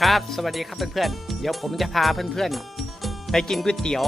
ครับสวัสดีครับเพื่อนๆ เดี๋ยวผมจะพาเพื่อนๆ ไปกินก๋วยเตี๋ยว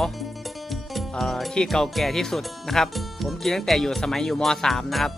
ที่เก่าแก่ที่สุดนะครับ ผมกินตั้งแต่อยู่สมัยอยู่ม .3 นะครับ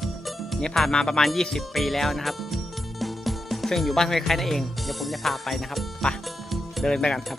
นี่ผ่านมาประมาณ 20 ปีแล้วนะครับ ซึ่งอยู่บ้านห้วยไคนั่นเอง เดี๋ยวผมจะพาไปนะครับไปเดินไปกันครับ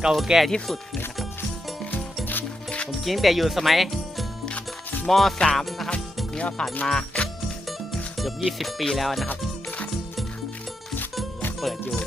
เก่าแก่ที่สุดเลยนะครับ ผมกินตั้งแต่อยู่สมัยม .3 นะครับนี่ก็ผ่านมาเกือบ 20 ปีแล้วนะครับ เปิดอยู่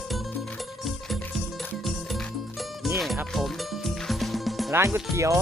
นี่ครับผม ร้านก๋วยเตี๋ยว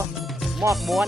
มอกม้วน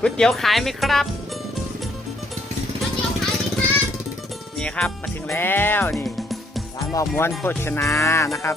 ก๋วยเตี๋ยวขายไหมครับ นี่ครับมาถึงแล้วนี่ร้านมอกม้วนโภชนานะครับ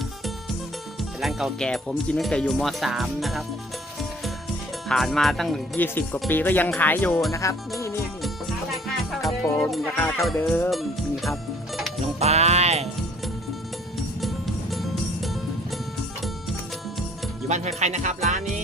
เป็นร้านเก่าแก่ผมกินตั้งแต่อยู่ม .3 นะครับผ่านมาตั้ง 20 กว่าปีก็ยังขายอยู่นะครับ นี่นี่นี่ครับ ผมราคาเท่าเดิมนี่ครับลงไป อยู่บ้านใครๆนะครับ ร้านนี้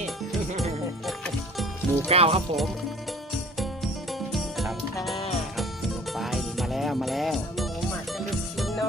หมู่เก้าครับผมครับครับลงไปนี่มาแล้วมาแล้ว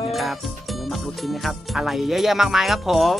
นะครับหมูหมักลูกชิ้นนะครับ อะไรเยอะแยะมากมายครับผม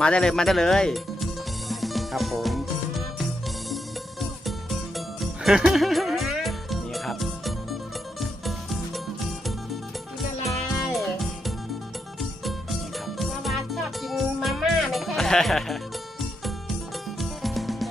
มาได้เลยมาได้เลย ครับผม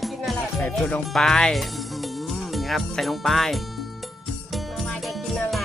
กินอะไรใส่ตัวลงไปอื้อหือนี่ครับ ใส่ลงไป มาวาจะกินอะไร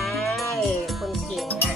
คนเก่งอะ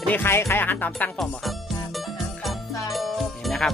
อันนี้ใครใครอาหารตามสั่งฟอร์มเหรอครับครับอาหารตามสั่งเห็นไหมครับ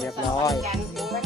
เรียบร้อยยันถึงวัน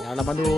เดี๋ยวเรามาดู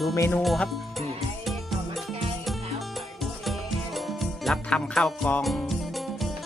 ดูเมนูครับนี่ขายข้าวมันไก่ขาวฝอยหมูแดง รับทำข้าวกล่อง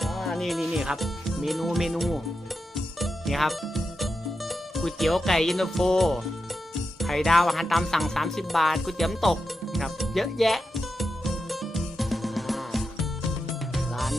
อ่านี่นี่นี่ครับเมนูเมนูนี่ครับก๋วยเตี๋ยวไก่เยินตาโฟไข่ดาวอาหารตามสั่ง 30 บาทก๋วยเตี๋ยวน้ำตกครับ เยอะแยะอ่าร้าน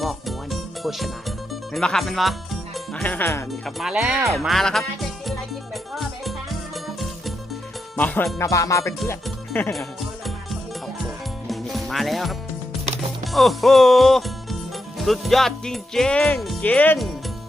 มอกม้วนโภชนาเป็นปะครับเป็นปะอ่านี่ครับมาแล้วมาแล้วครับจะกินอะไรกินเหมือนพ่อไหมครับมานาบามาเป็นเพื่อนโอ้นะคะเขามีครับจ้ะผมนี่นี่มาแล้วครับ โอ้โห สุดยอดจริงๆกิน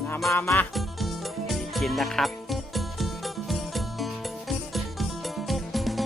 มามามากินนะครับ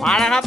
มาแล้วครับ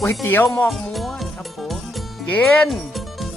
ก๋วยเตี๋ยวหมอกม้วนครับผมกิน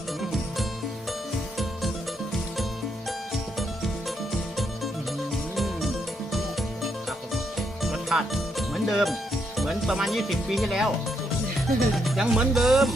อืมอื้อหือครับผมรสชาติเหมือนเดิม เหมือนประมาณ 20 ปีที่แล้ว ยังเหมือนเดิม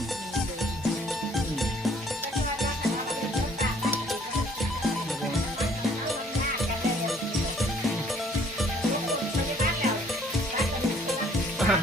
นะ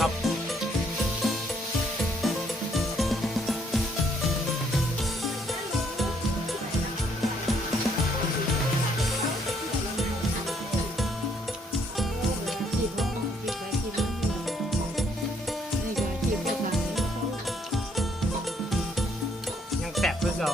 ครับยังแสบเพื่อนเรา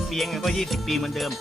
20 ปียังไงก็ 20 ปีเหมือนเดิม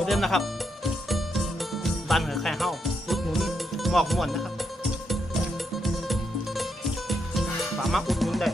อนเดิมนะครับบ้านเหนือแค่เฮ้าอุดหนุนหมอกม่วนนะครับสามารถอุดหนุนได้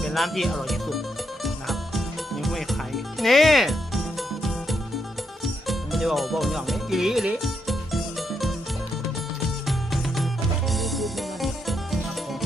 เป็นร้านที่อร่อยที่สุดนะครับยังไม่ขายนี่ผมไม่ได้บอกบอกอย่างนี้อีหลีอีหลีครับผม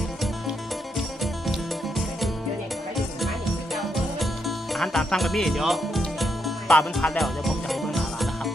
เดี๋ยวเนี่ยเขาอยู่ร้านอีกเจ้าเบิ่งอาหารตามสั่งกับพี่เดี๋ยว ปลาเป็นพันแล้วเดี๋ยวผมจะให้เบิ่งหน้าร้านนะครับ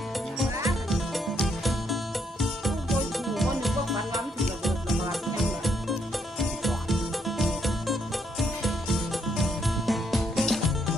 คนหูคนนึกว่าฟันล้ำถึงระเบิดระเบิดจังเลย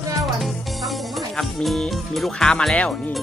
เราอันทำหูมาให้ครับมีมีลูกค้ามาแล้วนี่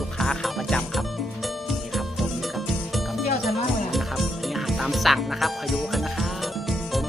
ลูกค้าขาประจำครับนี่ครับผมกับกับเที่ยวฉันว่าเลยนะครับอันนี้อาหารตามสั่งนะครับคอยดูกันนะครับผม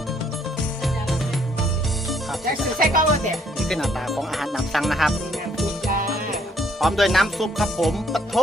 ครับแจ็คสือใช้กล้องมาเด็ดนี่คือหน้าตาของอาหารตามสั่งนะครับนี่น้ำ พร้อมด้วยน้ำซุปครับผมปะโท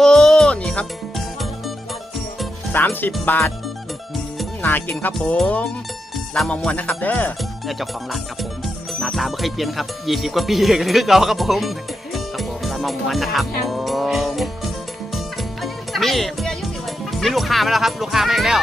นี่ครับ 30 บาทน่ากินครับผมรามมวนนะครับ เด้อเด้อเจ้าของร้านครับผมหน้าตาไม่เคยเปลี่ยนครับ 20 กว่าปีคือเก่าครับผมครับผมรามมวนนะครับผมนี่มีลูกค้ามาแล้วครับ ลูกค้ามาอีกแล้ว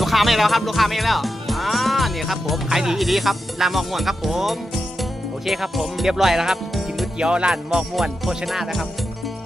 ลูกค้ามาอีกแล้วครับ ลูกค้ามาอีกแล้วอ่านี่ครับผมขายดีอีดีครับรามอกม่วนครับผม โอเคครับผมเรียบร้อยแล้วครับ กียวร้านหมอกม่วนโภชนานะครับ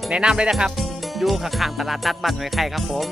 แนะนำเลยนะครับ อยู่ข้างๆตลาดนัดบ้านหอยไข่ครับผม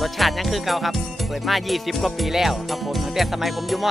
รสชาติยังคือเก่าครับ เปิดมา 20 กว่าปีแล้วครับผมตั้งแต่สมัยผมอยู่ม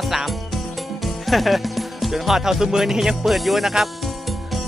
.3 จนฮอดเท่าสมือนี้ยังเปิดอยู่นะครับ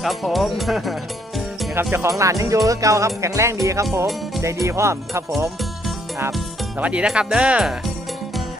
ครับผมนี่ครับเจ้าของร้านยังอยู่คือเก่าครับ แข็งแรงดีครับผมใจดีพร้อมครับผมครับสวัสดีนะครับเด้อ